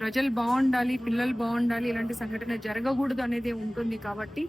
ప్రజలు బాగుండాలి పిల్లలు బాగుండాలి ఇలాంటి సంఘటన జరగకూడదు అనేది ఉంటుంది కాబట్టి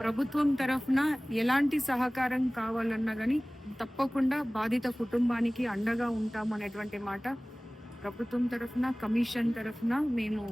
ప్రభుత్వం తరఫున ఎలాంటి సహకారం కావాలన్నా కానీ తప్పకుండా బాధిత కుటుంబానికి అండగా ఉంటాం అనేటువంటి మాట ప్రభుత్వం తరఫున కమిషన్ తరఫున మేము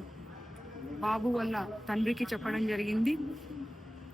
బాబు వల్ల తండ్రికి చెప్పడం జరిగింది.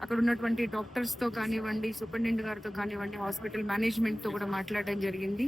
అక్కడ ఉన్నటువంటి డాక్టర్స్తో కానివ్వండి సూపరింటెండెంట్ గారితో కానివ్వండి హాస్పిటల్ మేనేజ్మెంట్తో కూడా మాట్లాడడం జరిగింది.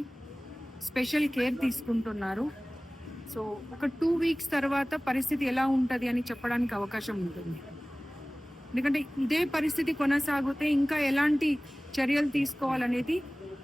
స్పెషల్ కేర్ తీసుకుంటున్నారు. సో ఒక టూ వీక్స్ తర్వాత పరిస్థితి ఎలా ఉంటుంది అని చెప్పడానికి అవకాశం ఉంటుంది. ఎందుకంటే ఇదే పరిస్థితి కొనసాగితే ఇంకా ఎలాంటి చర్యలు తీసుకోవాలనేది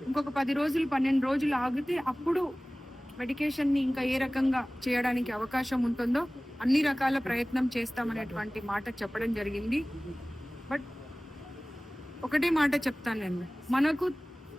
ఇంకొక పది రోజులు పన్నెండు రోజులు ఆగితే అప్పుడు మెడికేషన్ని ఇంకా ఏ రకంగా చేయడానికి అవకాశం ఉంటుందో అన్ని రకాల ప్రయత్నం చేస్తామనేటువంటి మాట చెప్పడం జరిగింది. బట్ ఒకటే మాట చెప్తాను నేను. మనకు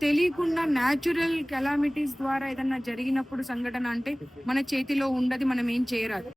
తెలియకుండా న్యాచురల్ కెలామిటీస్ ద్వారా ఏదన్నా జరిగినప్పుడు సంఘటన అంటే మన చేతిలో ఉండదు మనం ఏం చేయరాదు.